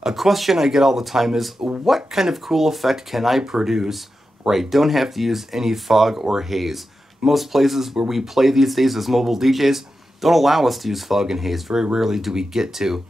A question I get all the time is, what kind of cool effect can I produce where I don't have to use any fog or haze? Most places where we play these days as mobile DJs don't allow us to use fog and haze. Very rarely do we get to.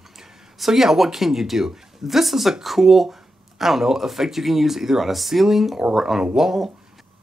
So yeah, what can you do? This is a cool, I don't know, effect you can use either on a ceiling or on a wall.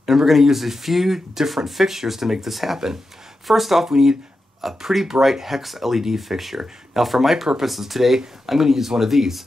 And we're going to use a few different fixtures to make this happen. First off, we need a pretty bright hex LED fixture. Now for my purposes today, I'm going to use one of these,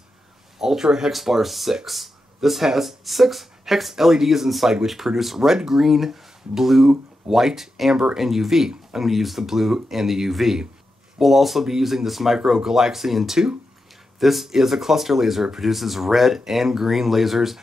Ultra Hex Bar 6. This has six hex LEDs inside which produce red, green, blue, white, amber, and UV. I'm going to use the blue and the UV. We'll also be using this Micro Galaxian 2. This is a cluster laser. It produces red and green lasers.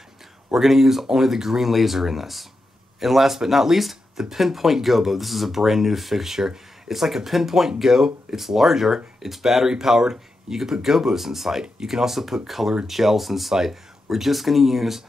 We're going to use only the green laser in this. And last but not least, the Pinpoint Gobo. This is a brand new fixture. It's like a Pinpoint Go. It's larger. It's battery powered. You can put gobos inside. You can also put color gels inside. We're just going to use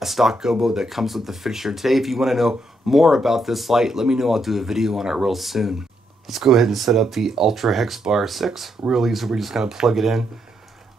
a stock gobo that comes with the fixture today. If you want to know more about this light, let me know. I'll do a video on it real soon. Let's go ahead and set up the Ultra Hex Bar 6. Real easy. We're just going to plug it in.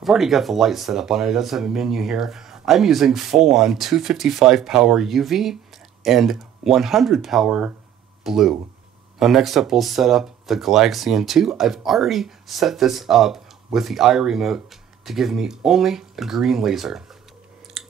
I've already got the light set up on it. It does have a menu here. I'm using full-on 255 power UV and 100 power blue. Now next up we'll set up the Galaxian 2. I've already set this up with the eye remote to give me only a green laser.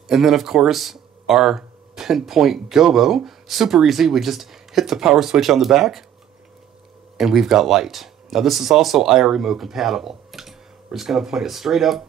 And then of course our pinpoint gobo, super easy, we just hit the power switch on the back and we've got light. Now this is also IR remote compatible. We're just going to point it straight up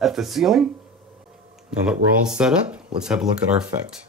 at the ceiling. Now that we're all set up, let's have a look at our effect.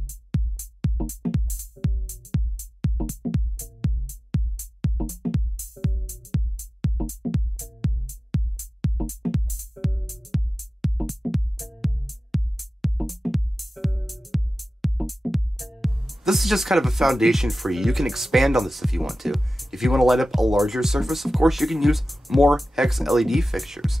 This is just kind of a foundation for you. You can expand on this if you want to. If you want to light up a larger surface, of course, you can use more hex LED fixtures.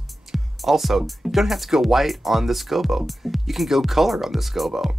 Also, you don't have to go white on this gobo. You can go color on this gobo.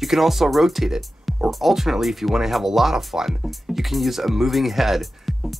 You can also rotate it, or alternately, if you want to have a lot of fun, you can use a moving head,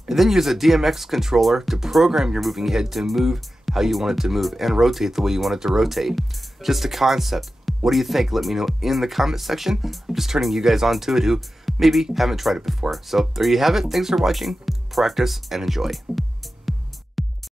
and then use a DMX controller to program your moving head to move how you want it to move and rotate the way you want it to rotate. Just a concept. What do you think? Let me know in the comment section. I'm just turning you guys on to it who maybe haven't tried it before. So there you have it. Thanks for watching. Practice and enjoy.